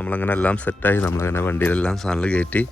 നമ്മളങ്ങനെ എല്ലാം സെറ്റായി നമ്മളങ്ങനെ വണ്ടിയിലെല്ലാം സാധനങ്ങൾ കയറ്റി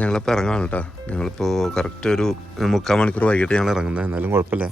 ഞങ്ങളിപ്പോൾ ഇറങ്ങാണ് കേട്ടോ. ഞങ്ങളിപ്പോൾ കറക്റ്റ് ഒരു മുക്കാൽ മണിക്കൂർ വൈകിട്ട് ഞങ്ങൾ ഇറങ്ങുന്നത്. എന്നാലും കുഴപ്പമില്ല.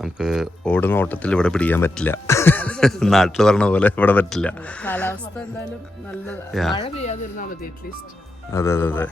നമുക്ക് ഓടുന്ന ഓട്ടത്തിൽ ഇവിടെ പിടിക്കാൻ പറ്റില്ല. നാട്ടിൽ പറഞ്ഞ പോലെ ഇവിടെ പറ്റില്ല. അതെ അതെ അതെ.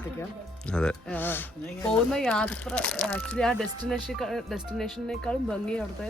അതെ. പോകുന്ന യാത്ര ആക്ച്വലി ആ ഡെസ്റ്റിനേഷൻ ഡെസ്റ്റിനേഷനേക്കാളും ഭംഗി അവിടുത്തെ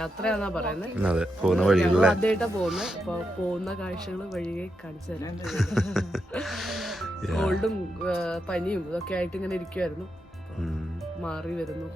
യാത്രയാന്നാ പറയുന്നത് അതെ പോകുന്ന ഞങ്ങൾ ആദ്യമായിട്ടാ പോകുന്നത് അപ്പൊ പോകുന്ന കാഴ്ചകൾ വഴിയെ കാണിച്ചു തരാൻ കോൾഡും പനിയും ഇതൊക്കെ ആയിട്ട് ഇങ്ങനെ ഇരിക്കുമായിരുന്നു. മാറി വരുന്നു.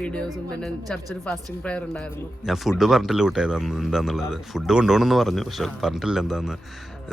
വീഡിയോസും പിന്നെ ചർച്ചിൽ ഫാസ്റ്റിംഗ് പ്രയർ ഉണ്ടായിരുന്നു. ഞാൻ ഫുഡ് പറഞ്ഞിട്ടില്ല കൂട്ടെ ഏതാന്ന് എന്താന്നുള്ളത്. ഫുഡ് കൊണ്ടുപോകണമെന്ന് പറഞ്ഞു പക്ഷെ പറഞ്ഞിട്ടില്ല എന്താന്ന്.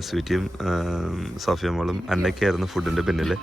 സ്വീറ്റിയും സോഫിയ മോളും അന്നൊക്കെയായിരുന്നു ഫുഡിന്റെ പിന്നിൽ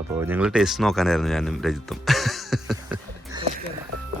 അപ്പോൾ ഞങ്ങൾ ടേസ്റ്റ് നോക്കാനായിരുന്നു ഞാനും രജിത്തും.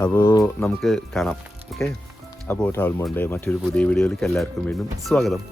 അപ്പോൾ നമുക്ക് കാണാം. ഓക്കെ അപ്പോൾ ട്രാവൽ മോണ്ട് മറ്റൊരു പുതിയ വീഡിയോയിലേക്ക് എല്ലാവർക്കും വീണ്ടും സ്വാഗതം.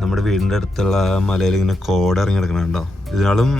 നമ്മുടെ വീടിന്റെ അടുത്തുള്ള മലയിൽ ഇങ്ങനെ കോട ഇറങ്ങി കിടക്കണുണ്ടോ ഇതിനാളും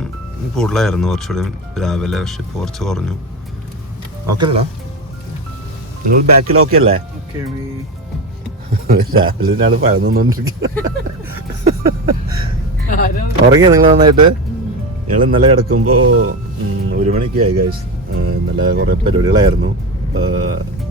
കൂടുതലായിരുന്നു കുറച്ചുകൂടി രാവിലെ പക്ഷെ ഇപ്പോൾ കുറച്ച് കുറഞ്ഞു. ഓക്കെ അല്ല നിങ്ങൾ ബാക്കിൽ ഓക്കെ അല്ലേ? രാവിലെ ഒരാൾ പഴം നിന്നോണ്ടിരിക്കുക ഉറങ്ങിയ നിങ്ങൾ നന്നായിട്ട്? ഞങ്ങൾ ഇന്നലെ കിടക്കുമ്പോൾ ഉം, ഒരു മണിക്ക് ആയി ഗൈസ് കുറേ പരിപാടികളായിരുന്നു.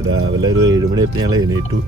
രാവിലെ ഒരു ഏഴ് മണിയായപ്പോൾ ഞങ്ങൾ എണീറ്റു.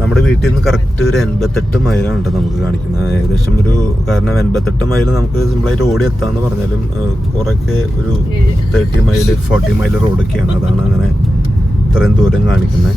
നമ്മുടെ വീട്ടിൽ നിന്ന് കറക്റ്റ് ഒരു എൺപത്തെട്ട് മൈലാണ് കേട്ടോ നമുക്ക് കാണിക്കുന്നത്. ഏകദേശം ഒരു കാരണം എൺപത്തെട്ട് മൈൽ നമുക്ക് സിമ്പിളായിട്ട് ഓടി എത്താന്ന് പറഞ്ഞാലും കുറേയൊക്കെ ഒരു തേർട്ടി മൈൽ ഫോർട്ടി മൈൽ റോഡൊക്കെയാണ് അതാണ് അങ്ങനെ ഇത്രയും ദൂരം കാണിക്കുന്നത്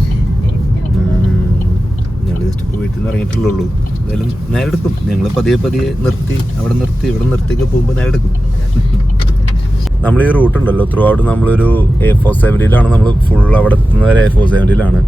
ഞങ്ങൾ ജസ്റ്റ് ഇപ്പോൾ വീട്ടിൽ നിന്ന് ഇറങ്ങിയിട്ടുള്ളൂ എന്തായാലും നേരെടുക്കും. ഞങ്ങൾ പതിയെ പതിയെ നിർത്തി അവിടെ നിർത്തി ഇവിടെ നിർത്തിയൊക്കെ പോകുമ്പോൾ നേരെടുക്കും. നമ്മൾ ഈ റൂട്ട് ഉണ്ടല്ലോ. ത്രൂ ഔട്ട് നമ്മളൊരു എ ഫോർ സെവന്റിയിലാണ് നമ്മൾ ഫുൾ അവിടെ എത്തുന്നവരെ എ ഫോർ സെവന്റിയിലാണ്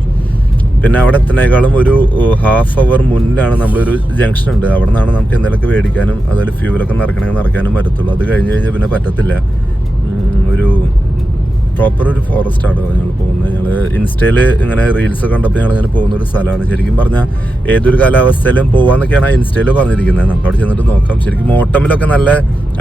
പിന്നെ അവിടെ എത്തുന്നേക്കാളും ഒരു ഹാഫ് അവർ മുന്നിലാണ് നമ്മളൊരു ജംഗ്ഷൻ ഉണ്ട്. അവിടെ നിന്നാണ് നമുക്ക് എന്തെങ്കിലുമൊക്കെ മേടിക്കാനും അതുപോലെ ഫ്യൂവലൊക്കെ നിറക്കണമെങ്കിൽ നടക്കാനും പറ്റത്തുള്ളൂ. അത് കഴിഞ്ഞ് കഴിഞ്ഞാൽ പിന്നെ പറ്റത്തില്ല. ഒരു പ്രോപ്പർ ഒരു ഫോറസ്റ്റ് ആണ് ഞങ്ങൾ പോകുന്നത്. ഞങ്ങൾ ഇൻസ്റ്റയിൽ ഇങ്ങനെ റീൽസ് കണ്ടപ്പോൾ ഞങ്ങൾ ഇങ്ങനെ പോകുന്ന ഒരു സ്ഥലമാണ്. ശരിക്കും പറഞ്ഞാൽ ഏതൊരു കാലാവസ്ഥയിലും പോവാന്നൊക്കെയാണ് ആ ഇൻസ്റ്റയിൽ പറഞ്ഞിരിക്കുന്നത്. നമുക്ക് അവിടെ ചെന്നിട്ട് നോക്കാം. ശരിക്കും ഓട്ടമിലൊക്കെ നല്ല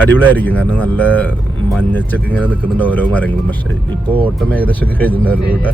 അടിപൊളിയായിരിക്കും. കാരണം നല്ല മഞ്ഞച്ചൊക്കെ ഇങ്ങനെ നിൽക്കുന്നുണ്ട് ഓരോ മരങ്ങളും. പക്ഷേ ഇപ്പോൾ ഓട്ടം ഏകദേശം ഒക്കെ കഴിഞ്ഞിട്ടുണ്ടായിരുന്നു കേട്ടോ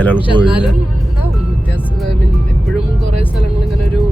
ഇലകൾക്ക് പോയി. കുറെ സ്ഥലങ്ങൾ ഇങ്ങനെ ഒരു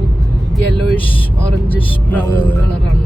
യെല്ലോയിഷ് ഓറഞ്ചിഷ് ബ്രൗൺ കളറാണ്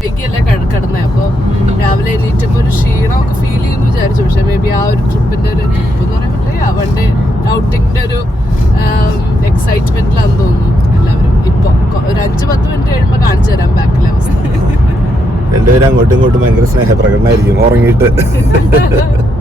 വൈകിയല്ലേ കിടന്നേ. അപ്പൊ രാവിലെ എണീറ്റപ്പോ ഒരു ക്ഷീണമൊക്കെ ഫീൽ ചെയ്യുന്നു വിചാരിച്ചു. പക്ഷെ മേ ബി ആ ഒരു ട്രിപ്പിന്റെ ഒരു ട്രിപ്പ് എന്ന് പറയാൻ പറ്റില്ല ആ ഔട്ടിങ്ങിന്റെ ഒരു എക്സൈറ്റ്മെന്റിലാന്ന് തോന്നുന്നു എല്ലാവരും. ഇപ്പൊ ഒരു അഞ്ച് പത്ത് മിനിറ്റ് കഴിയുമ്പോ കാണിച്ചു തരാം ബാക്കിലെ അവസ്ഥ. രണ്ടുപേരും അങ്ങോട്ടും ഇങ്ങോട്ടും ഭയങ്കര സ്നേഹപ്രകടനായിരിക്കും ഉറങ്ങിയിട്ട്.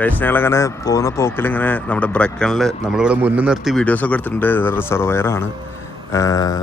ഗൈസ് ഞങ്ങളങ്ങനെ പോകുന്ന പോക്കിൽ ഇങ്ങനെ നമ്മുടെ ബ്രക്കണിൽ നമ്മളിവിടെ മുന്നിൽ നിർത്തി വീഡിയോസ് ഒക്കെ എടുത്തിട്ടുണ്ട്. റിസർവയർ ആണ്.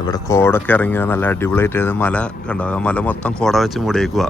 ഇവിടെ കോടൊക്കെ ഇറങ്ങി നല്ല അടിപൊളിയായിട്ട് ചെയ്ത് മല കണ്ടോ? ആ മല മൊത്തം കോട വെച്ച് മൂടിയേക്കുക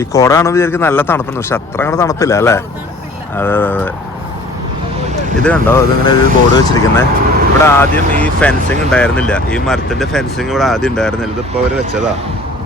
ഈ കോട കാണുമ്പോൾ വിചാരിക്കും നല്ല തണുപ്പുണ്ട് പക്ഷെ അത്ര അങ്ങനെ തണുപ്പില്ല അല്ലേ? അതെ അതെ അതെ. ഇത് കണ്ടോ? ഇതിങ്ങനെ ഒരു ബോർഡ് വെച്ചിരിക്കുന്നത് ഇവിടെ ആദ്യം ഈ ഫെൻസിങ് ഉണ്ടായിരുന്നില്ല. ഈ മരത്തിന്റെ ഫെൻസിങ് ഇവിടെ ആദ്യം ഉണ്ടായിരുന്നില്ല. ഇതിപ്പോൾ അവർ വെച്ചതാ.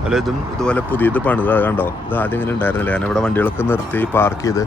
അല്ല ഇതും ഇതുപോലെ പുതിയത് പണിതാ കണ്ടോ? ഇത് ആദ്യം ഇങ്ങനെ ഉണ്ടായിരുന്നില്ല. കാരണം ഇവിടെ വണ്ടികളൊക്കെ നിർത്തി പാർക്ക് ചെയ്ത്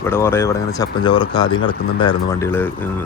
ഇവിടെ കുറേ ഇവിടെ ഇങ്ങനെ ചപ്പൻ ചവറൊക്കെ ആദ്യം കിടക്കുന്നുണ്ടായിരുന്നു. വണ്ടികൾ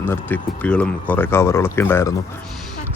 നിർത്തി കുപ്പികളും കുറേ കവറുകളൊക്കെ ഉണ്ടായിരുന്നു.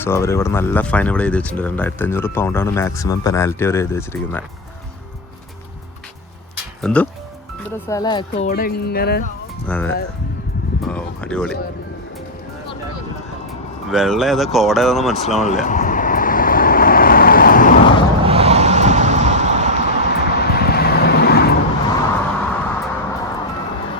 സോ അവർ ഇവിടെ നല്ല ഫൈൻ ഇവിടെ എഴുതി വെച്ചിട്ടുണ്ട്. രണ്ടായിരത്തി അഞ്ഞൂറ് പൗണ്ടാണ് മാക്സിമം പെനാൽറ്റി അവർ എഴുതി വെച്ചിരിക്കുന്നത്. എന്തോ? അതെ. ഓ അടിപൊളി. വെള്ളം ഏതാ? കോട ഏതാന്ന് മനസ്സിലാവണില്ല.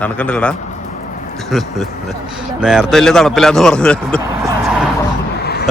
തണുക്കണ്ടല്ലടാ നേരത്തെ വലിയ തണുപ്പില്ലാന്ന് പറഞ്ഞത്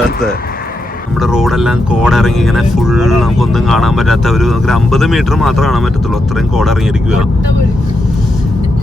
അതെ. നമ്മുടെ റോഡെല്ലാം കോട ഇറങ്ങി ഇങ്ങനെ ഫുൾ നമുക്കൊന്നും കാണാൻ പറ്റാത്ത ഒരു നമുക്ക് അമ്പത് മീറ്റർ മാത്രമേ കാണാൻ പറ്റത്തുള്ളൂ. അത്രയും കോട ഇറങ്ങിയിരിക്കുക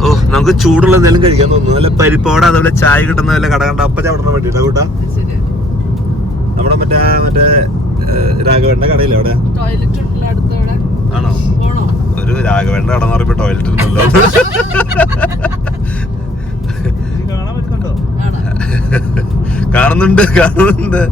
ഓ നമുക്ക് ചൂടുള്ള എന്തെങ്കിലും കഴിക്കാൻ തോന്നുന്നു. നല്ല പരിപ്പോടെ അതുപോലെ ചായ കിട്ടുന്ന വല്ല കട കണ്ട അപ്പ ചവിടണം വേണ്ടിട്ടാ കൂട്ടാ. നമ്മുടെ മറ്റേ മറ്റേ രാഘവന്റെ രാഘവേണ്ട കടയില്ലേ അവിടെ? ടോയ്ലറ്റ് ഉണ്ടല്ലോ അടുത്തവിടെ ആണോ? ഒരു രാഘവേണ്ട കട എന്ന് പറയുമ്പോ ടോയ്ലറ്റ് ഉണ്ടല്ലോ കാണുന്നുണ്ട് കാണുന്നുണ്ട്.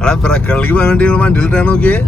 എടാ പ്രക്കണിലേക്ക് പോകാൻ വേണ്ടി വണ്ടിയിലിട്ടാണ് നോക്കിയേ?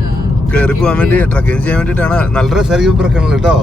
കയറി പോകാൻ വേണ്ടി ട്രക്കിങ് ചെയ്യാൻ വേണ്ടിട്ടാണ് നല്ല രസമായിരിക്കും പ്രക്കണിൽ കേട്ടോ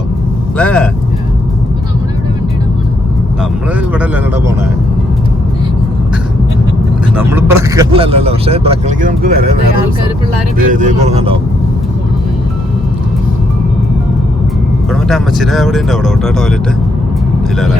അല്ലേ? അപ്പൊ നമ്മളിവിടെ വണ്ടി ഇടാൻ പോണോ? നമ്മൾ ഇവിടെ അല്ലടാ പോണേ? നമ്മൾ ബ്രക്കലിലല്ലല്ലോ പക്ഷെ ബ്രക്കലിക്ക് നമുക്ക് വരാം പിള്ളേരെ പോകുന്നുണ്ടാവും ഇവിടെ മറ്റേ അവിടെ എവിടെ ഉണ്ട് അവിടെ ഓട്ടോ ടോയ്ലറ്റ് ഇല്ല അല്ലേ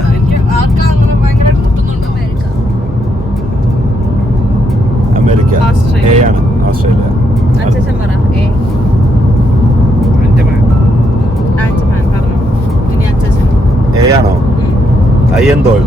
അമേരിക്ക. എ ആണ് ഓസ്ട്രേലിയ എ ആണോ? അയ്യന്തോൾ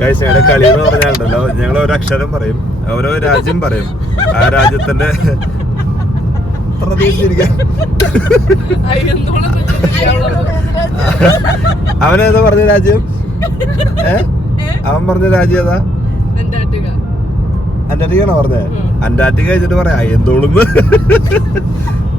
ഞങ്ങളുടെ കളി എന്ന് പറഞ്ഞാലുണ്ടല്ലോ ഞങ്ങൾ ഒരു അക്ഷരം പറയും ഓരോ രാജ്യം പറയും. ആ രാജ്യത്തിന്റെ എത്ര തിരിച്ചിരിക്കാം അവനേതാ പറഞ്ഞ രാജ്യം? ഏ? അവൻ പറഞ്ഞ രാജ്യം ഏതാ? അന്റാർട്ടിക്ക അന്റാർട്ടിക്കാണോ പറഞ്ഞേ? ഉം. അന്റാർട്ടിക്ക വെച്ചിട്ട് പറയാ. എന്തോളും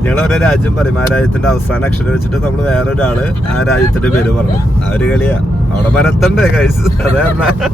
ഞങ്ങൾ ഓരോ രാജ്യം പറയും. ആ രാജ്യത്തിന്റെ അവസാന അക്ഷരം വെച്ചിട്ട് നമ്മൾ വേറൊരാൾ ആ രാജ്യത്തിന്റെ പേര് പറഞ്ഞു ആ ഒരു കളിയാ. അവിടെ പരത്തണ്ടേ കഴിച്ചു അതെ പറഞ്ഞ.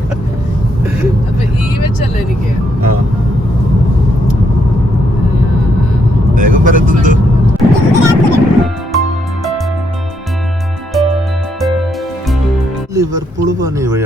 ഈ വെച്ചല്ലേ എനിക്ക്? വേഗം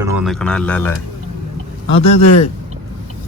വഴിയാണ് വന്നേക്കണ അല്ല അല്ലേ? അതെ അതെ.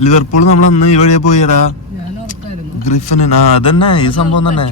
ലിവർപൂൾ നമ്മൾ അന്ന് ഈ വഴിയെ പോയടാ. ഗ്രിഫിന്. ആ അതന്നെ ഈ സംഭവം തന്നെ.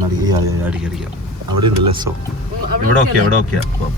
അടിക്കാം. ഈ, ആ, ആ, അടിക്കാം. അടിക്കാം അവിടെ ഉണ്ടല്ലോ സോ ഇവിടെ ഓക്കെ ഇവിടെ ഓക്കെ അവിടെ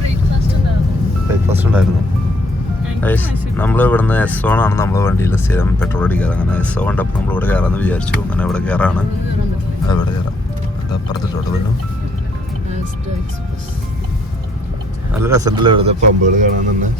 ബ്രേക്ക്ഫാസ്റ്റ് ഉണ്ടായിരുന്നു. ബ്രേക്ക്ഫാസ്റ്റ് ഉണ്ടായിരുന്നു. നമ്മൾ ഇവിടുന്ന് എസ് ഓൺ ആണ് നമ്മൾ വണ്ടിയിൽ സ്ഥിരം പെട്രോൾ അടിക്കാറ്. അങ്ങനെ എസ് ഓ കണ്ടപ്പോൾ നമ്മൾ ഇവിടെ കയറാമെന്ന് വിചാരിച്ചു. അങ്ങനെ ഇവിടെ കയറാണ്. അവിടെ ഇവിടെ കയറാം. അപ്പുറത്തിട്ടോട്ട് പിന്നെ. നല്ല രസമുണ്ടല്ലോ വെറുതെ പമ്പുകൾ കാണാൻ നിന്ന്.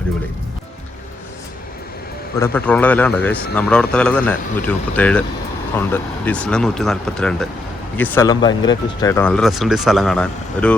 അടിപൊളി. ഇവിടെ പെട്രോളിന്റെ വില ഉണ്ട് ഗൈസ് നമ്മുടെ അവിടുത്തെ വില തന്നെ നൂറ്റി മുപ്പത്തേഴ് ഉണ്ട്. ഡീസലിന് നൂറ്റി നാൽപ്പത്തിരണ്ട് എനിക്ക് ഈ സ്ഥലം ഭയങ്കരമായിട്ട് ഇഷ്ടമായിട്ടാണ്. നല്ല രസമുണ്ട് ഈ സ്ഥലം കാണാൻ. ഒരു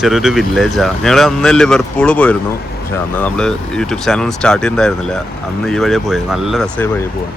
ചെറിയൊരു വില്ലേജാണ് ഞങ്ങൾ അന്ന് ലിവർപൂൾ പോയിരുന്നു. പക്ഷെ അന്ന് നമ്മൾ യൂട്യൂബ് ചാനൽ സ്റ്റാർട്ട് ചെയ്തിട്ടുണ്ടായിരുന്നില്ല. അന്ന് ഈ വഴിയെ പോയത് നല്ല രസം ഈ വഴിയെ പോകാൻ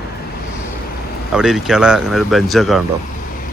അവിടെ ഇരിക്കാനുള്ള അങ്ങനെ ഒരു ബെഞ്ചൊക്കെ ഉണ്ടോ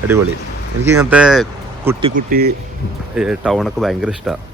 അടിപൊളി. എനിക്ക് ഇങ്ങനത്തെ കുട്ടി കുട്ടി ടൗണൊക്കെ ഭയങ്കര ഇഷ്ടമാണ്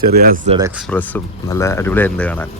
ചെറിയ ഹസ്ബഡ് എക്സ്പ്രസ്സും നല്ല അടിപൊളിയായിട്ടുണ്ട് കാണാൻ.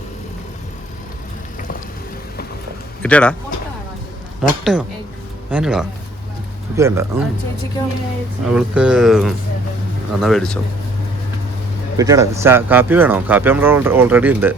കിട്ടിയടാ? മുട്ടയോ? വേണ്ടടാ. എനിക്ക് വേണ്ട. അവൾക്ക് നന്നാ മേടിച്ചോ. കിട്ടിയടാ. കാപ്പി വേണോ? കാപ്പി നമ്മുടെ ഓൾറെഡി ഉണ്ട്.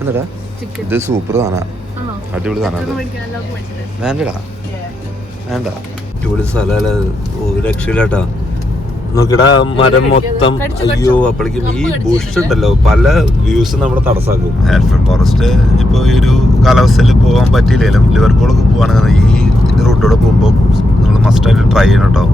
എന്താടാ? ഇത് സൂപ്പർ സാധന. അടിപൊളി സാധനം വേണ്ടടാ. വേണ്ട. അടിപൊളി സ്ഥലമല്ല ഒരു രക്ഷയില്ലാട്ടാ. നോക്കിടാ മരം മൊത്തം അയ്യോ അപ്പോഴേക്കും ഈ ബുഷ് ഉണ്ടല്ലോ. പല വ്യൂസ് നമ്മളെ തടസ്സാക്കും. ആൽഫ്രഡ് ഫോറസ്റ്റ് ഇനിയിപ്പോ ഈ ഒരു കാലാവസ്ഥയിൽ പോകാൻ പറ്റിയില്ലെങ്കിലും ലിവർപൂളൊക്കെ പോവാണെങ്കിൽ ഈ റൂട്ടിലൂടെ പോകുമ്പോൾ നിങ്ങൾ മസ്റ്റായിട്ട് ട്രൈ ചെയ്യണം കേട്ടോ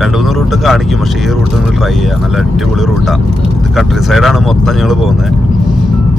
രണ്ട് മൂന്ന് റൂട്ട് കാണിക്കും പക്ഷേ ഈ റൂട്ട് നിങ്ങൾ ട്രൈ ചെയ്യുക നല്ല അടിപൊളി റൂട്ടാണ് ഇത് കൺട്രി സൈഡാണ് മൊത്തം ഞങ്ങൾ പോകുന്നത്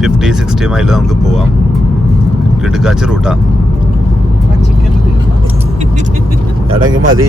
ഫിഫ്റ്റി സിക്സ്റ്റി മൈൽ നമുക്ക് പോവാം. കിടുക്കാച്ച റൂട്ടാ. എടെങ്കിൽ മതി.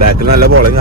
ബാക്കിൽ നല്ല പോളങ്ങ.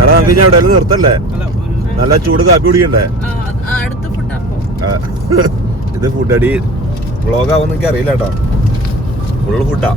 എടാ നമുക്ക് ഇനി എവിടെ നിർത്തല്ലേ നല്ല ചൂട് കാപ്പി കുടിക്കണ്ടേ? ഇത് ഫുഡടി അടി. വ്ളോഗ് ആവുന്ന എനിക്ക് അറിയില്ല കേട്ടോ. ഫുള്ള് ഫുഡാ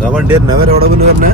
ഞാൻ വണ്ടി തന്നെ വരെ. അവിടെ പിന്നെ തന്നെ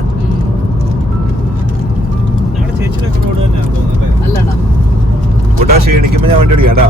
അല്ലടാ. ഫുഡാ ക്ഷീണിക്കുമ്പോ ഞാൻ വണ്ടി അടിക്കാം കേട്ടാ.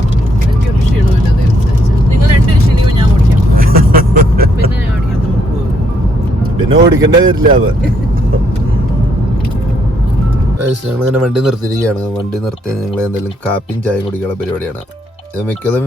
ക്ഷീണമില്ല നിങ്ങൾ രണ്ടൊരു ക്ഷീണിയോ ഞാൻ ഓടിക്കാം പിന്നെ ഞാൻ ഓടിക്കാം പിന്നെ ഓടിക്കേണ്ട വരില്ല അത്. ഞങ്ങളിങ്ങനെ വണ്ടി നിർത്തിയിരിക്കുകയാണ്. വണ്ടി നിർത്തി ഞങ്ങൾ എന്തെങ്കിലും കാപ്പിയും ചായയും കുടിക്കാനുള്ള പരിപാടിയാണ്. ഇത് മിക്കതും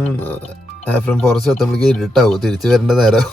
ആഫ്രൻ ഫോറസ്റ്റ് എത്തുമ്പോഴേക്ക് ഇരുട്ടാവും. തിരിച്ചു വരേണ്ട നേരം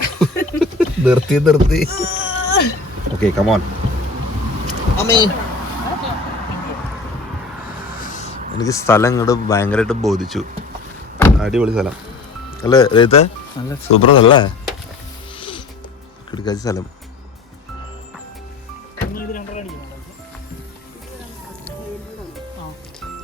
നിർത്തി നിർത്തി. ഓക്കെ കമോൺ എനിക്ക് സ്ഥലം ഇങ്ങോട്ട് ഭയങ്കരമായിട്ട് ബോധിച്ചു. അടിപൊളി സ്ഥലം. അല്ലേ രേത്തെ സൂപ്പർ അല്ലേ കിടക്കാച്ച സ്ഥലം.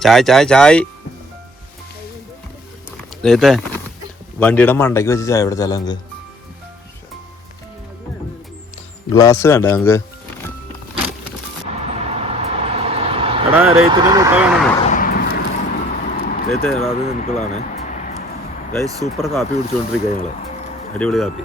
ചായ് ചായ് ചായ്. രേത്തെ വണ്ടിയുടെ മണ്ടയ്ക്ക് വെച്ച് ചായ ഇവിടെ സ്ഥലം നമുക്ക്. ഗ്ലാസ് വേണ്ട നമുക്ക്. എടാ രേത്തിന്റെ മുട്ട വേണം? രേത്തെ അത് നിനക്കുള്ളതാണ്. ഗൈ സൂപ്പർ കാപ്പി കുടിച്ചുകൊണ്ടിരിക്കുക ഞങ്ങൾ അടിപൊളി കാപ്പി.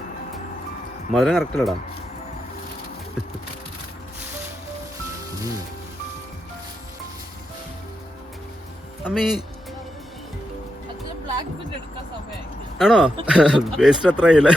മധുരം കറക്റ്റ് അല്ലടാ. അമ്മീ. ആണോ? വേസ്റ്റ് അത്ര ആയില്ല?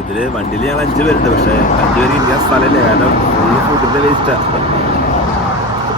ഇതിൽ വണ്ടിയിൽ ഞങ്ങൾ അഞ്ചു പേരുണ്ട് പക്ഷെ അഞ്ചു പേര് ഇരിക്കാൻ സ്ഥലമില്ല. കാരണം ഫുഡിന്റെ വേസ്റ്റാ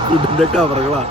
ഫുഡിന്റെ കവറുകളാ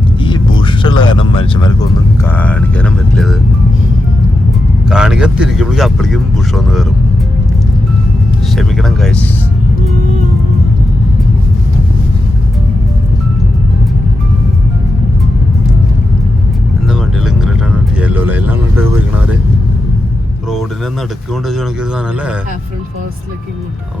ആഫ്രൺ ഓ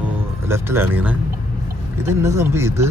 ലെഫ്റ്റിലാണ് ഇങ്ങനെ. ഇത് എന്നാ സംഭവം? ഇത്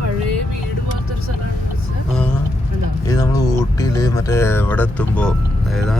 പഴയ വീട് പോലത്തെ ഒരു സ്ഥലമാണ് ഇത് നമ്മൾ ഊട്ടിയിൽ മറ്റേ ഇവിടെ എത്തുമ്പോ ഏതാ?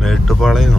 മേട്ടുപാളയം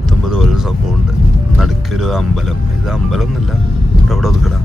എത്തുമ്പോ ഇതുപോലൊരു സംഭവം ഉണ്ട് നടുക്കൊരു അമ്പലം. ഇത് അമ്പലം ഒന്നുമില്ല ഇവിടെ ഒതുക്കടാ.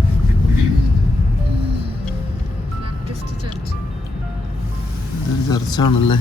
ഇതൊരു ചർച്ചാണല്ലേ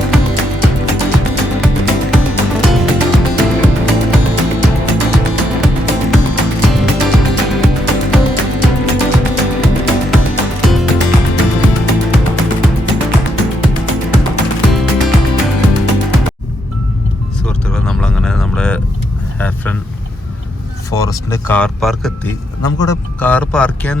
കാർ പാർക്ക് എത്തി. നമുക്കിവിടെ കാർ പാർക്ക് ചെയ്യാൻ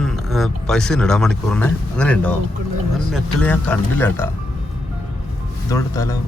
പൈസ ഉണ്ട് മണിക്കൂറിന്? അങ്ങനെ ഉണ്ടോ? നെറ്റിൽ ഞാൻ കണ്ടില്ല കേട്ടാ. ഇതോടെത്താലോ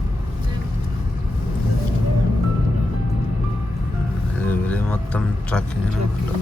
ഇവർ മൊത്തം ട്രക്കിങ്ങിന് ഉണ്ടോ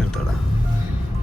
എടുത്തോടാ.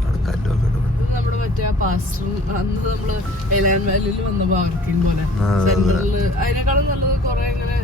അവിടെ കല്ലൊക്കെ ഇടും. നമ്മുടെ മറ്റേ പാസ്റ്റർ അന്ന് നമ്മൾ എലാൻ വാലിയിൽ വന്ന പാർക്കിംഗ് പോലെ. സെന്ററിൽ അതിനേക്കാളും നല്ലത് കൊറേ ഇങ്ങനെ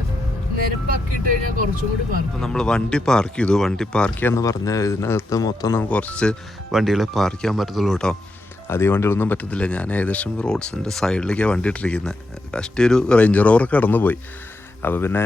പാർക്ക് നമ്മൾ വണ്ടി പാർക്ക് ചെയ്തു. വണ്ടി പാർക്ക് ചെയ്യാന്ന് പറഞ്ഞാൽ ഇതിനകത്ത് മൊത്തം നമുക്ക് കുറച്ച് വണ്ടികളെ പാർക്ക് ചെയ്യാൻ പറ്റത്തുള്ളൂ കേട്ടോ. അധികം വണ്ടികളൊന്നും പറ്റത്തില്ല. ഞാൻ ഏകദേശം റോഡ്സിന്റെ സൈഡിലേക്കാണ് വണ്ടി ഇട്ടിരിക്കുന്നത് ഫസ്റ്റ് ഒരു റേഞ്ചർ ഓവർ കടന്നു പോയി അപ്പോൾ പിന്നെ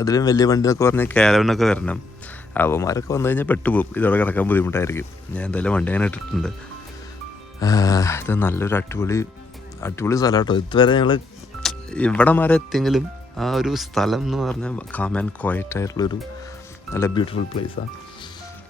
അതിലും വലിയ വണ്ടി എന്നൊക്കെ പറഞ്ഞാൽ കാരവനൊക്കെ വരണം. അവന്മാരൊക്കെ വന്നു കഴിഞ്ഞാൽ പെട്ടുപോകും ഇതോടെ കിടക്കാൻ ബുദ്ധിമുട്ടായിരിക്കും. ഞാൻ എന്തായാലും വണ്ടി അങ്ങനെ ഇട്ടിട്ടുണ്ട്. ഇത് നല്ലൊരു അടിപൊളി അടിപൊളി സ്ഥലം കേട്ടോ ഇതുവരെ ഞങ്ങൾ ഇവിടെ വരെ എത്തിയെങ്കിലും ആ ഒരു സ്ഥലം എന്ന് പറഞ്ഞാൽ കാം ആൻഡ് ക്വയറ്റ് ആയിട്ടുള്ളൊരു നല്ല ബ്യൂട്ടിഫുൾ പ്ലേസാണ്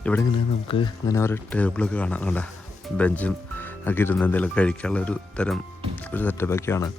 ഇവിടെ ഇങ്ങനെ നമുക്ക് ഇങ്ങനെ ഒരു ടേബിളൊക്കെ കാണാം. കണ്ട? ബെഞ്ചും ഒക്കെ ഇരുന്ന് എന്തെങ്കിലും കഴിക്കാനുള്ള ഒരു തരം ഒരു സെറ്റപ്പൊക്കെയാണ്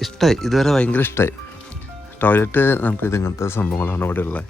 ഇഷ്ടമായി ഇതുവരെ ഭയങ്കര ഇഷ്ടമായി ടോയ്ലറ്റ് നമുക്ക് ഇതിങ്ങനത്തെ സംഭവങ്ങളാണ് ഇവിടെ ഉള്ളത്.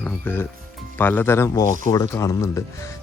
നമുക്ക് പലതരം വാക്ക് ഇവിടെ കാണുന്നുണ്ട്.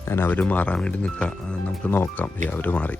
ഞാൻ അവർ മാറാൻ വേണ്ടി നിൽക്കാം നമുക്ക് നോക്കാം. അവർ മാറി.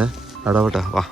ഏ? അടവട്ടെ വാ.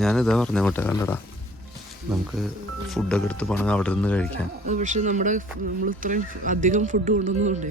ഞാനിതാ പറഞ്ഞ കൊട്ടെ കണ്ടടാ. നമുക്ക് ഫുഡൊക്കെ എടുത്ത് പോകണമെങ്കിൽ അവിടെ നിന്ന് കഴിക്കാം പക്ഷെ നമ്മുടെ നമ്മൾ ഇത്രയും അധികം ഫുഡ് കൊണ്ടുവന്നതുകൊണ്ട്.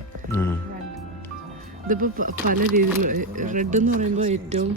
ഇതിപ്പോ പല രീതിയിൽ റെഡ് എന്ന് പറയുമ്പോൾ ഏറ്റവും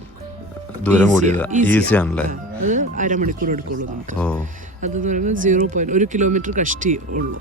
ദൂരം കൂടിയത്. ഈസി ആണല്ലേ? അത് അരമണിക്കൂർ എടുക്കുള്ളൂ നമുക്ക്. അതെന്ന് പറയുമ്പോൾ സീറോ പോയിന്റ് ഒരു കിലോമീറ്റർ കഷ്ടി ഉള്ളൂ.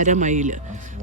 അര മൈൽ.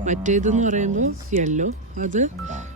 മറ്റേതെന്ന് പറയുമ്പോൾ യെല്ലോ അത്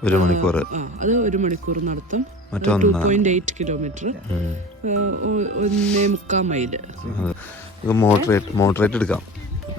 ഒരു മണിക്കൂർ ആ അത് ഒരു മണിക്കൂർ നടത്തും ടു പോയിന്റ് എയ്റ്റ് കിലോമീറ്റർ. ഒന്നേ മുക്കാൽ മൈൽ. മോഡറേറ്റ് എടുക്കാം.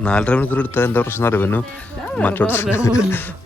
നാലര മണിക്കൂർ എടുത്താൽ എന്താ പ്രശ്നം അറിയാം മറ്റോടത്ത്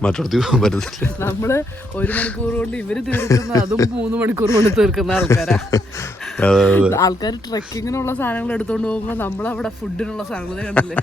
മറ്റോടത്ത് പോകാൻ പറ്റത്തില്ല. നമ്മൾ ഒരു മണിക്കൂർ കൊണ്ട് ഇവർ തീർക്കുന്ന അതും മൂന്ന് മണിക്കൂർ കൊണ്ട് തീർക്കുന്ന ആൾക്കാരാ. ആൾക്കാർ ട്രക്കിങ്ങിനുള്ള സാധനങ്ങൾ എടുത്തോണ്ട് പോകുമ്പോ നമ്മൾ അവിടെ ഫുഡിനുള്ള സാധനങ്ങൾ കണ്ടില്ലേ?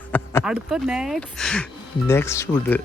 അടുത്ത നെക്സ്റ്റ് നെക്സ്റ്റ് ഫുഡ്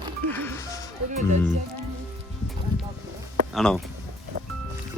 ആണോ?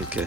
ഓക്കെ.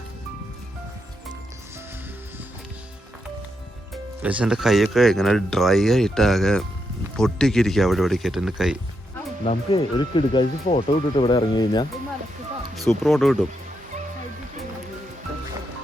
പക്ഷെ എന്റെ കൈയൊക്കെ ഇങ്ങനെ ഡ്രൈ ആയിട്ട് ആകെ പൊട്ടിയൊക്കെ ഇരിക്കുക അവിടെ ഇവിടെ കേട്ട് എന്റെ കൈ. നമുക്ക് ഒരു കിടുക്കാഴ്ച ഫോട്ടോ കിട്ടിട്ട് ഇവിടെ ഇറങ്ങി കഴിഞ്ഞാൽ സൂപ്പർ ഫോട്ടോ കിട്ടും.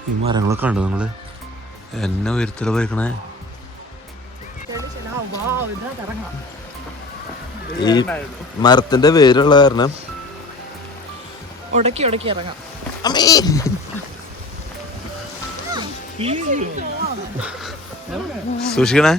ഈ മരങ്ങളൊക്കെ കണ്ടു നിങ്ങൾ എന്നെ ഉയരത്തിൽ പോയിക്കണേ. ഈ മരത്തിന്റെ പേരുള്ള കാരണം? ഉടക്കി ഉടക്കി ഇറങ്ങാം. സൂക്ഷിക്കണേ.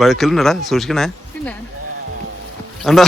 വഴക്കലുണ്ടടാ സൂക്ഷിക്കണേ. ഉണ്ടോ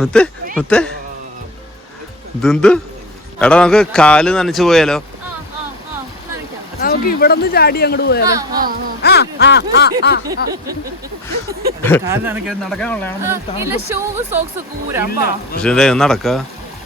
മുത്തേ മുത്തേ. ഇതെന്ത് എടാ നമുക്ക് കാൽ നനച്ചു പോയാലോ? നമുക്ക് ഇവിടെ നിന്ന് ചാടി അങ്ങോട്ട് പോയാലോ? നടക്കാനുള്ള നടക്ക.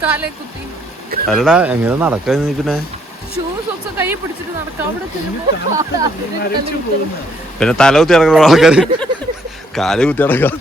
കാലേ കുത്തി. അല്ലടാ എങ്ങനെ നടക്കാൻ നിൽക്കണേ ചെല്ലുമ്പോ പിന്നെ തല കുത്തി നടക്കുന്ന ആൾക്കാര്. കാൽ കുത്തി നടക്കാം.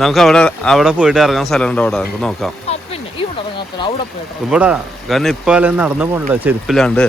നമുക്ക് അവിടെ അവിടെ പോയിട്ട് ഇറങ്ങാൻ സ്ഥലമുണ്ടോ അവിടെ? നമുക്ക് നോക്കാം. ഇവിടെ കാരണം ഇപ്പൊ അല്ലെ നടന്നു പോകണ്ട ചെരുപ്പില്ലാണ്ട്.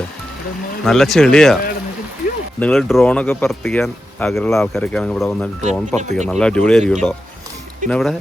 നല്ല ചെളിയാ. നിങ്ങൾ ഡ്രോൺ ഒക്കെ പറത്തിക്കാൻ ആഗ്രഹമുള്ള ആൾക്കാരൊക്കെ ആണെങ്കിൽ ഇവിടെ വന്നാൽ ഡ്രോൺ പറത്തിക്കാൻ നല്ല അടിപൊളിയായിരിക്കും കേട്ടോ. പിന്നെ അവിടെ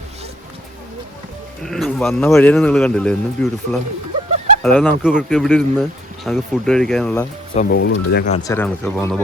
വന്ന വഴി തന്നെ നിങ്ങൾ കണ്ടില്ലേ? എന്നും ആണ്. അതായത് നമുക്ക് ഇവർക്ക് ഇവിടെ ഇരുന്ന് നമുക്ക് ഫുഡ് കഴിക്കാനുള്ള സംഭവങ്ങളുണ്ട്. ഞാൻ കാണിച്ചു തരാം നമുക്ക് പോകുന്ന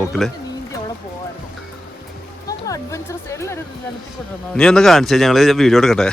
എല്ലാവരും നീ ഒന്ന് കാണിച്ചേ ഞങ്ങൾ വീഡിയോ എടുക്കട്ടെ?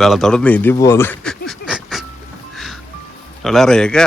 വെള്ളത്തോടെ നീന്തി പോവാന്ന്. അവിടെ അറിയേക്ക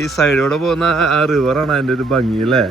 ഈ സൈഡിലൂടെ പോകുന്ന ആ റിവറാണ് അതിന്റെ ഒരു ഭംഗി അല്ലേ?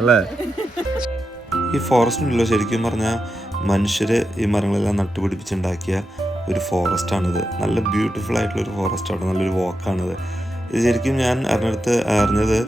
അല്ലേ? ഈ ഫോറസ്റ്റിനുള്ളൂ ശരിക്കും പറഞ്ഞാൽ മനുഷ്യര് ഈ മരങ്ങളെല്ലാം നട്ടുപിടിപ്പിച്ചുണ്ടാക്കിയ ഒരു ഫോറസ്റ്റാണിത് നല്ല ബ്യൂട്ടിഫുൾ ആയിട്ടുള്ള ഒരു ഫോറസ്റ്റാണ് നല്ലൊരു വാക്കാണിത് ഇത് ശരിക്കും ഞാൻ അറിഞ്ഞെടുത്ത് അറിഞ്ഞത്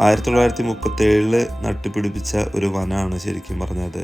ആയിരത്തി തൊള്ളായിരത്തി മുപ്പത്തി ഏഴിൽ നട്ടുപിടിപ്പിച്ച ഒരു വനമാണ് ശരിക്കും പറഞ്ഞത്.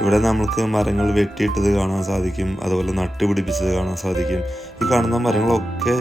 ഇവിടെ നമുക്ക് മരങ്ങൾ വെട്ടിയിട്ടത് കാണാൻ സാധിക്കും അതുപോലെ നട്ടുപിടിപ്പിച്ചത് കാണാൻ സാധിക്കും. ഈ കാണുന്ന മരങ്ങളൊക്കെ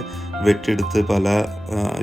വെട്ടിയെടുത്ത് പല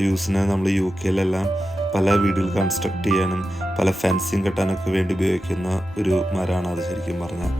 യൂസിന് നമ്മൾ യു കെയിലെല്ലാം പല വീടുകൾ കൺസ്ട്രക്ട് ചെയ്യാനും പല ഫെൻസിങ് കെട്ടാനൊക്കെ വേണ്ടി ഉപയോഗിക്കുന്ന ഒരു മരമാണ് അത് ശരിക്കും പറഞ്ഞാൽ.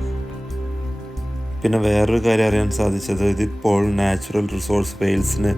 പിന്നെ വേറൊരു കാര്യം അറിയാൻ സാധിച്ചത് ഇതിപ്പോൾ നാച്ചുറൽ റിസോഴ്സ് വെയിൽസിന്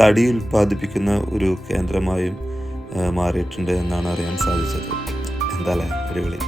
തടി ഉൽപ്പാദിപ്പിക്കുന്ന ഒരു കേന്ദ്രമായും മാറിയിട്ടുണ്ട് എന്നാണ് അറിയാൻ സാധിച്ചത്. എന്താല്ലേ? അടിപൊളി.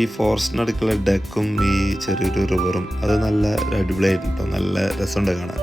ഈ ഫോറസ്റ്റിനടുക്കുള്ള ഡെക്കും ഈ ചെറിയൊരു റിവറും അത് നല്ല അടിപൊളിയായിട്ടുണ്ട്. നല്ല രസമുണ്ട് കാണാൻ.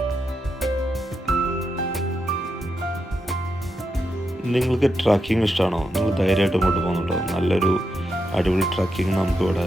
നിങ്ങൾക്ക് ട്രക്കിംഗ് ഇഷ്ടമാണോ നിങ്ങൾ ധൈര്യമായിട്ട് ഇങ്ങോട്ട് പോകുന്നുണ്ടോ നല്ലൊരു അടിപൊളി ട്രക്കിംഗ് നമുക്കിവിടെ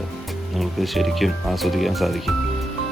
നിങ്ങൾക്ക് ശരിക്കും ആസ്വദിക്കാൻ സാധിക്കും.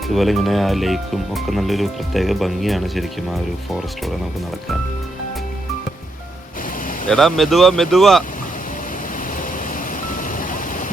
അതുപോലെ ഇങ്ങനെ ആ ലേക്കും ഒക്കെ നല്ലൊരു പ്രത്യേക ഭംഗിയാണ് ശരിക്കും ആ ഒരു ഫോറസ്റ്റിലൂടെ നമുക്ക് നടക്കാൻ. എടാ മെതുവ മെതുവ.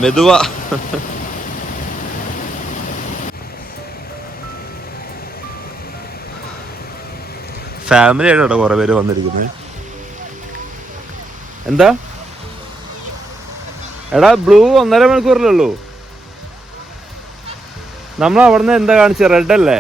മെതുവ. ഫാമിലി ആയിട്ടോ കുറെ പേര് വന്നിരിക്കുന്നത്? എന്താ? എടാ ബ്ലൂ ഒന്നര മണിക്കൂറിലുള്ളൂ നമ്മൾ അവിടുന്ന് എന്താ കാണിച്ച? റെഡ് അല്ലേ?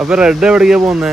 അപ്പൊ റെഡ് എവിടേക്കാ പോകുന്നേ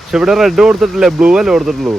പക്ഷെ ഇവിടെ റെഡ് കൊടുത്തിട്ടില്ലേ? ബ്ലൂ അല്ലേ കൊടുത്തിട്ടുള്ളൂ?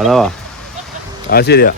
അതാവാ ആ ശരിയാ.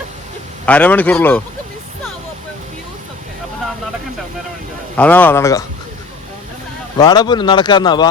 അരമണിക്കൂറുള്ളൂ അതാ വാ നടക്കാം. വാടാ പോലും നടക്കാന്നാ വാ.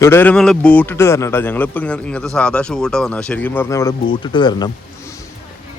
ഇവിടെ വരുമ്പോൾ നമ്മൾ ബൂട്ടിട്ട് വരണം കേട്ടോ ഞങ്ങളിപ്പോൾ ഇങ്ങനെ ഇങ്ങനത്തെ സാധാ ഷൂ ഇട്ടാ വന്നത് ശരിക്കും പറഞ്ഞാൽ ഇവിടെ ബൂട്ടിട്ട് വരണം.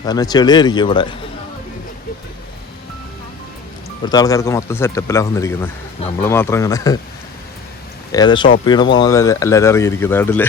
കാരണം ചെളിയായിരിക്കും ഇവിടെ. ഇവിടുത്തെ ആൾക്കാർക്ക് മൊത്തം സെറ്റപ്പിലാണ് വന്നിരിക്കുന്നത് നമ്മൾ മാത്രം ഇങ്ങനെ ഏത് ഷോപ്പിങ്ങിന് പോകുന്ന എല്ലാവരും ഇറങ്ങിയിരിക്കുന്നത് കണ്ടില്ലേ?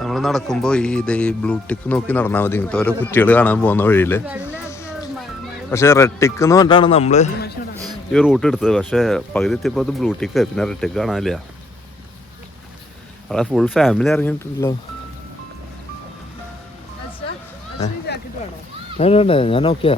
നമ്മൾ നടക്കുമ്പോൾ ഈ ഇത് ബ്ലൂ ടിക്ക് നോക്കി നടന്നാൽ മതി. ഇങ്ങനത്തെ ഓരോ കുറ്റികൾ കാണാൻ പോകുന്ന വഴിയിൽ പക്ഷേ റെഡ് ടിക്ക് എന്ന് പറഞ്ഞിട്ടാണ് നമ്മൾ ഈ റൂട്ട് എടുത്തത്. പക്ഷേ പകുതി എത്തിയപ്പോൾ അത് ബ്ലൂ ടിക്ക് പിന്നെ റെഡ് ടിക്ക് കാണാനില്ല. അവിടെ ഫുൾ ഫാമിലി ഇറങ്ങിയിട്ടുണ്ടല്ലോ. വേണ്ട ഞാൻ ഓക്കെയാ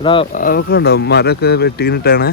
എടാ അതൊക്കെ ഉണ്ടോ മരമൊക്കെ വെട്ടിക്കിട്ടാണ്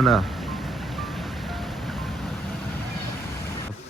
എന്താ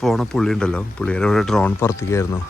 പോണ പുള്ളി ഉണ്ടല്ലോ പുള്ളിയുടെ ഇവിടെ ഡ്രോൺ പറത്തിക്കായിരുന്നു.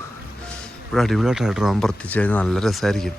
ഇവിടെ അടിപൊളിയായിട്ടാണ് ഡ്രോൺ പറത്തിച്ച് കഴിഞ്ഞാൽ നല്ല രസമായിരിക്കും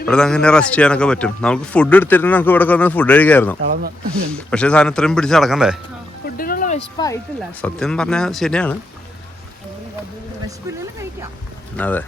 ഇവിടെ അങ്ങനെ റെസ്റ്റ് ചെയ്യാനൊക്കെ പറ്റും. നമുക്ക് ഫുഡ് എടുത്തിരുന്ന നമുക്ക് ഇവിടെ വന്ന് ഫുഡ് കഴിക്കായിരുന്നു. പക്ഷേ സാധനം ഇത്രയും പിടിച്ച് നടക്കണ്ടേ? സത്യം പറഞ്ഞാൽ ശരിയാണ്. അതെ.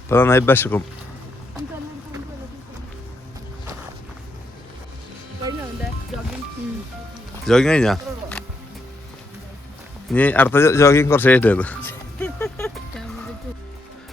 ഇപ്പൊ നന്നായി വിശക്കും. ജോഗിങ് കഴിഞ്ഞാ? ഇനി അടുത്ത ജോഗിങ് കുറച്ച് കഴിഞ്ഞിട്ടായിരുന്നു.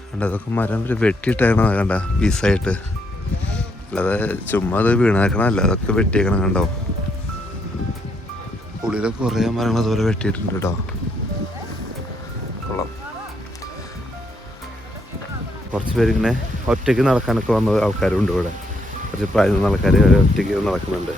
കണ്ട അതൊക്കെ മരം ഒരു വെട്ടിയിട്ടേക്കണ കണ്ട പീസായിട്ട്. അല്ലാതെ ചുമ്മാ അത് വീണേക്കണല്ല അതൊക്കെ വെട്ടിയേക്കണം കണ്ടോ. ഉള്ളിലെ കുറേ മരങ്ങൾ അതുപോലെ വെട്ടിയിട്ടുണ്ട് കേട്ടോ. കൊള്ളാം. കുറച്ച് പേരിങ്ങനെ ഒറ്റയ്ക്ക് നടക്കാനൊക്കെ വന്ന ആൾക്കാരുണ്ട് ഇവിടെ. കുറച്ച് പ്രായം നിന്ന ആൾക്കാർ ഒറ്റയ്ക്ക് നടക്കുന്നുണ്ട്.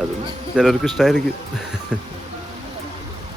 അതും ചിലർക്ക് ഇഷ്ടമായിരിക്കും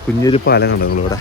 കുഞ്ഞൊരു പാലം കണ്ടോ നിങ്ങളിവിടെ?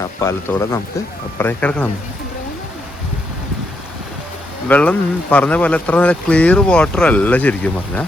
ആ പാലത്തോടെ നമുക്ക് അപ്പുറേ കിടക്കണം. വെള്ളം പറഞ്ഞ പോലെ എത്ര നല്ല ക്ലിയർ വാട്ടർ അല്ല ശരിക്കും പറഞ്ഞ.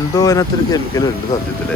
എന്തോ അതിനകത്തൊരു കെമിക്കൽ ഉണ്ട് സത്യത്തിൽ.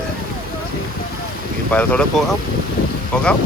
ഈ പാലത്തോടെ പോകാം. പോകാം.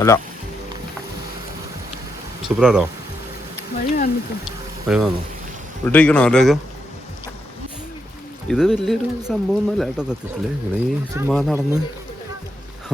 അല്ല. സൂപ്പറാണോ? വഴി വന്നു? വിട്ടിരിക്കണോ അവരൊക്കെ ഇത് വലിയൊരു സംഭവമൊന്നുമല്ല കേട്ടോ സത്യത്തിൽ. ഇങ്ങനെ ഈ ചുമ്മാ നടന്ന്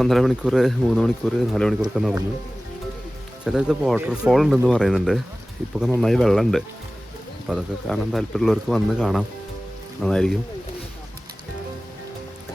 ഒന്നര മണിക്കൂർ മൂന്ന് മണിക്കൂർ നാല് മണിക്കൂറൊക്കെ നടന്ന് ചിലത് വാട്ടർഫോൾ ഉണ്ടെന്ന് പറയുന്നുണ്ട്. ഇപ്പൊ ഒക്കെ നന്നായി വെള്ളമുണ്ട്. അപ്പൊ അതൊക്കെ കാണാൻ താല്പര്യമുള്ളവർക്ക് വന്ന് കാണാം. നന്നായിരിക്കും.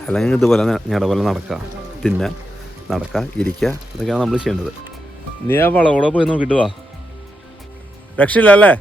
അല്ലെങ്കിൽ ഇതുപോലെ ഞടപോലെ പോലെ നടക്കുക തിന്നുക നടക്കുക ഇരിക്കുക അതൊക്കെയാണ് നമ്മൾ ചെയ്യേണ്ടത്. നീ ആ വളവോടെ പോയി നോക്കിയിട്ട് വാ. രക്ഷയില്ലല്ലേ?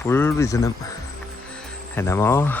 ഫുൾ വിജനം എന്നമോ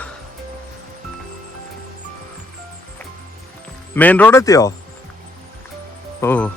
മെയിൻ റോഡ് എത്തിയോ? ഓ.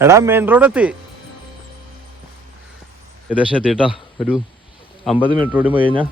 എടാ മെയിൻ റോഡ് എത്തി. ഏകദേശം എത്തിയിട്ടാ. ഒരു അമ്പത് മീറ്റർ കൂടി പോയി കഴിഞ്ഞാൽ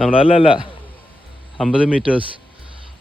നമ്മുടെ അല്ല അല്ല. അമ്പത് മീറ്റേഴ്സ്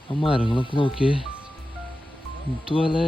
ആ മരങ്ങളൊക്കെ നോക്കിയേ. ഇതുപോലെ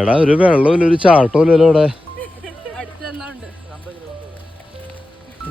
എടാ ഒരു വെള്ളമില്ല ഒരു ചാട്ടമില്ലല്ലോ ഇവിടെ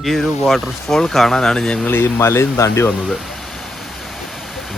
ഈ ഒരു വാട്ടർഫോൾ കാണാനാണ് ഞങ്ങൾ ഈ മലയും താണ്ടി വന്നത്.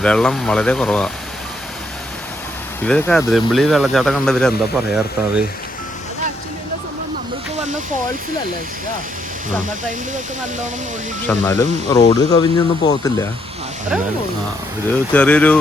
വെള്ളം വളരെ കുറവാണ് ഇവരൊക്കെ അതിരമ്പിളി വെള്ളച്ചാട്ടം കണ്ടവർ എന്താ ഫോൾസിലല്ലേ സമ്മർ ടൈമിൽ ഇതൊക്കെ നല്ലോണം ഒഴുകി പക്ഷെ എന്നാലും റോഡ് കവിഞ്ഞൊന്നും പോകത്തില്ല. എന്നാലും ആ ഒരു ചെറിയൊരു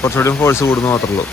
കുറച്ചുകൂടി ഫോഴ്സ് കൂടുന്ന മാത്രമേ ഉള്ളൂ.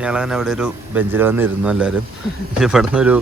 ഞങ്ങളങ്ങനെ അവിടെ ഒരു ബെഞ്ചിൽ വന്നിരുന്നു എല്ലാവരും ഇവിടുന്ന് ഒരു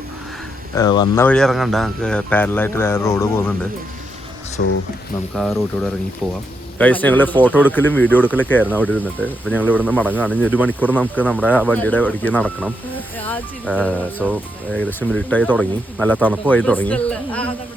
വന്ന വഴി ഇറങ്ങണ്ട. നമുക്ക് പാരലായിട്ട് വേറെ റോഡ് പോകുന്നുണ്ട്. സോ നമുക്ക് ആ റൂട്ടിലൂടെ ഇറങ്ങി പോവാം. കഴിച്ച് ഞങ്ങൾ ഫോട്ടോ എടുക്കലും വീഡിയോ എടുക്കലൊക്കെ ആയിരുന്നു അവിടെ ഇരുന്നിട്ട്. അപ്പോൾ ഞങ്ങൾ ഇവിടുന്ന് മടങ്ങുകയാണ് ഇനി ഒരു മണിക്കൂർ നമുക്ക് നമ്മുടെ വണ്ടിയുടെ അടുക്കി നടക്കണം. സോ ഏകദേശം മിനിറ്റായി തുടങ്ങി. നല്ല തണുപ്പായി തുടങ്ങി.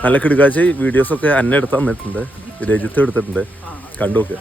നല്ല കിടുകാഴ്ച വീഡിയോസൊക്കെ അന്നെ എടുത്ത് തന്നിട്ടുണ്ട്. രജിത്ത് എടുത്തിട്ടുണ്ട്. കണ്ടു നോക്ക്.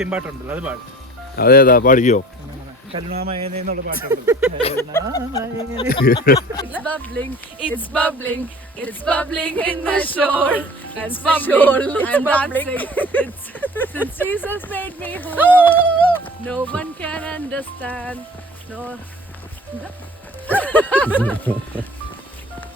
ക്രിസ്ത്യൻ പാട്ടുണ്ടല്ലോ അത് പാടും. അതേതാ പാടിക്കോ? കരുണാമയെന്നുള്ള പാട്ടുണ്ട്.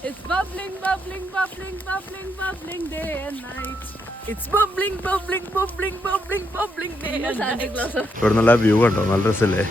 It's bubbling, bubbling, bubbling, bubbling, bubbling day and night. It's bubbling, bubbling, bubbling, bubbling, bubbling day and night. ഇവിടെ നല്ല വ്യൂ കണ്ടോ? നല്ല രസമല്ലേ?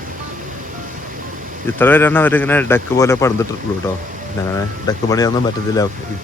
ഇത്ര പേരാണ് അവരിങ്ങനെ ഡെക്ക് പോലെ പണിതിട്ടുള്ളൂ കേട്ടോ പിന്നെ അങ്ങനെ ഡെക്ക് പണിയൊന്നും പറ്റത്തില്ല.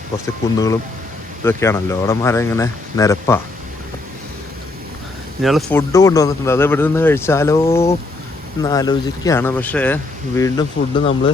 കുറച്ച് കുന്നുകളും ഇതൊക്കെയാണല്ലോ. അവിടെ മരം ഇങ്ങനെ നിരപ്പാ. ഞങ്ങൾ ഫുഡ് കൊണ്ടുവന്നിട്ടുണ്ട്. അത് ഇവിടെ നിന്ന് കഴിച്ചാലോ എന്ന് ആലോചിക്കുകയാണ്. പക്ഷേ വീണ്ടും ഫുഡ് നമ്മൾ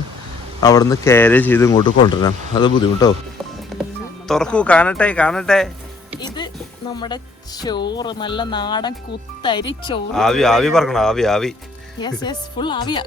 അവിടെ കയറി ക്യാരി ചെയ്ത് ഇങ്ങോട്ട് കൊണ്ടുവരണം. അത് ബുദ്ധിമുട്ടോ? തുറക്കൂ കാണട്ടെ കാണട്ടെ. ഇത് നമ്മുടെ ചോറ് നല്ല നാടൻ കുത്തരി ചോറ്. ആവി ആവി പറക്കണം ആവി ആവി. ഫുൾ ആവിയ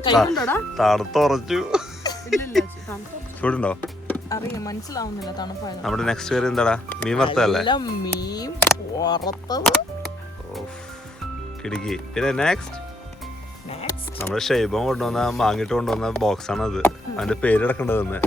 തണുത്തുറച്ചു ചൂടുണ്ടോ? അറിയാം മനസ്സിലാവുന്നില്ല തണുപ്പായത്. നമ്മുടെ നെക്സ്റ്റ് കറി എന്താടാ? മീൻ വറുത്തതല്ലേ? നല്ല മീൻ വറുത്തത്. കിടുക്കി. പിന്നെ നെക്സ്റ്റ് നമ്മുടെ ഷെയ്ബം കൊണ്ടുവന്ന മാങ്ങിട്ട് കൊണ്ടുവന്ന ബോക്സ് ആണ് അത്. അതിന്റെ പേര് കിടക്കേണ്ടത് തന്നെ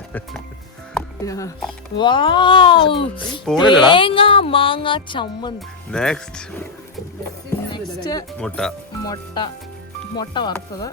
മാങ്ങ ചമ്മന്തി. നെക്സ്റ്റ് മുട്ട. മുട്ട. മുട്ട വറുത്തത്.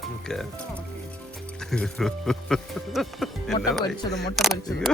മുട്ട പൊരിച്ചത് മുട്ട പൊരിച്ചത്.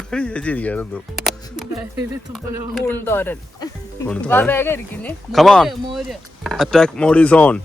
അറ്റാക്ക് മോഡ് ഈസ് ഓൺ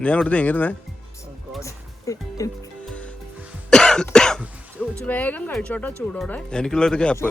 നീ അങ്ങോട്ട് ചു- വേഗം കഴിച്ചോട്ടോ ചൂടോടെ. എനിക്കുള്ള ഒരു ഗ്യാപ്പ്.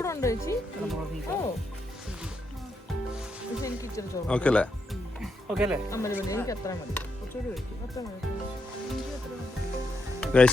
ഓക്കെ അല്ലേ?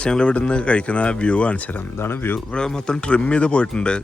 ഞങ്ങൾ ഇവിടുന്ന് കഴിക്കുന്ന വ്യൂ കാണിച്ചു തരാം. ഇതാണ് വ്യൂ. ഇവിടെ മൊത്തം ട്രിം ചെയ്ത് പോയിട്ടുണ്ട്.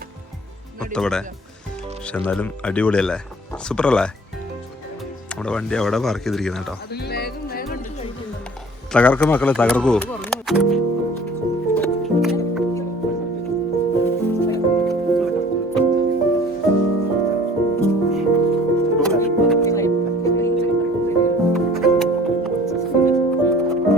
മൊത്തം ഇവിടെ. പക്ഷെ എന്നാലും അടിപൊളിയല്ലേ? സൂപ്പർ അല്ലേ? നമ്മുടെ വണ്ടി അവിടെ പാർക്ക് ചെയ്തിരിക്കുന്ന കേട്ടോ. തകർക്കും മക്കളെ തകർക്കൂ.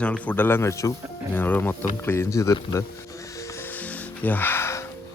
ഞങ്ങൾ ഫുഡെല്ലാം കഴിച്ചു. ഞങ്ങൾ മൊത്തം ക്ലീൻ ചെയ്തിട്ടുണ്ട്. യാ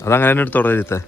അതങ്ങനെ തന്നെ എടുത്തോടെ ഇരുത്തേ.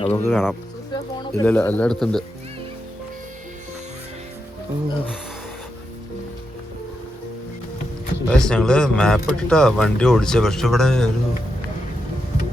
അത് നമുക്ക് കാണാം. ഇല്ല ഇല്ല എല്ലാം അടുത്തുണ്ട് ഞങ്ങൾ മാപ്പ് ഇട്ട വണ്ടി ഓടിച്ച. പക്ഷെ ഇവിടെ ഒരു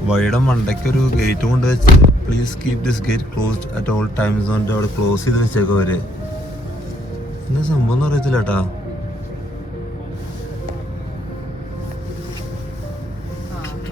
വഴിയുടെ മണ്ടയ്ക്ക് ഒരു ഗേറ്റ് കൊണ്ട് വെച്ച്. Please keep this gate closed at all times അവിടെ ക്ലോസ് ചെയ്ത് വെച്ചേക്കും അവർ. എന്താ സംഭവം എന്ന് അറിയത്തില്ല കേട്ടാ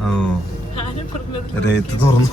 ഓ രേത്ത് തുറന്നു.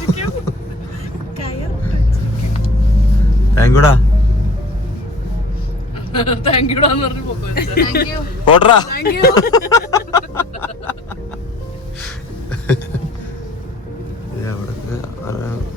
താങ്ക്യൂടാ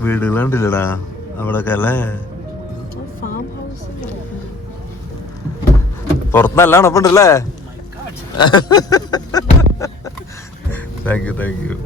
യു അവിടൊക്കെ അല്ലേ? പുറത്തുനല്ല ഉണ്ടല്ലേ thank you thank you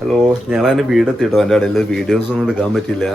hello ഞങ്ങൾ ഞങ്ങളതിന് വീടെത്തിട്ടോ? എന്റെ ഇടയിൽ വീഡിയോസ് ഒന്നും എടുക്കാൻ പറ്റില്ല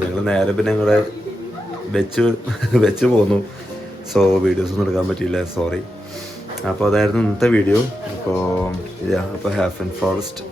ഞങ്ങൾ നേരെ പിന്നെ ഞങ്ങളുടെ വെച്ച് വെച്ച് പോന്നു. സോ വീഡിയോസ് ഒന്നും എടുക്കാൻ പറ്റിയില്ല സോറി അപ്പോൾ അതായിരുന്നു ഇന്നത്തെ വീഡിയോ അപ്പോൾ അപ്പോൾ ഹാഫ് ആൻഡ് ഫോറസ്റ്റ്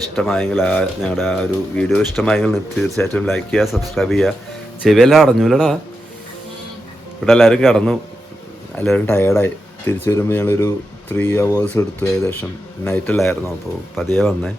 ഇഷ്ടമായെങ്കിൽ ആ ഞങ്ങളുടെ ആ ഒരു വീഡിയോ ഇഷ്ടമായെങ്കിൽ തീർച്ചയായിട്ടും ലൈക്ക് ചെയ്യുക സബ്സ്ക്രൈബ് ചെയ്യുക. ചെവിയെല്ലാം അടഞ്ഞൂലടാ. ഇവിടെ എല്ലാവരും കിടന്നു. എല്ലാവരും ടയേർഡായി തിരിച്ചു വരുമ്പോൾ ഞങ്ങളൊരു ത്രീ അവേഴ്സ് എടുത്തു ഏകദേശം. നൈറ്റിലായിരുന്നു അപ്പോൾ പതിയെ വന്നേ.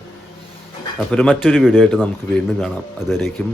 അപ്പോൾ ഒരു മറ്റൊരു വീഡിയോ ആയിട്ട് നമുക്ക് വീണ്ടും കാണാം. അതുവരേക്കും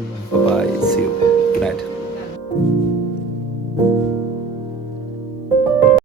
ബൈ സി യു